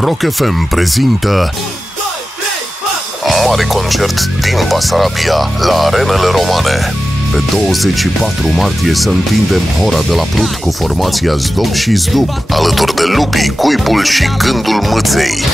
Rock FM prezintă Mare concert din Basarabia la arenele romane. Pe 24 martie să întindem hora de la Prut cu formația Zdob și Zdub, alături de Lupii, Cuibul și Gândul Mâței.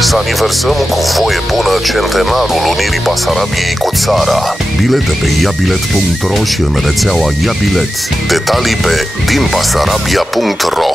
Să aniversăm cu voie bună centenarul Unirii Basarabiei cu țara. Bilete pe iabilet.ro și în rețeaua Iabilet. Detalii pe dinbasarabia.ro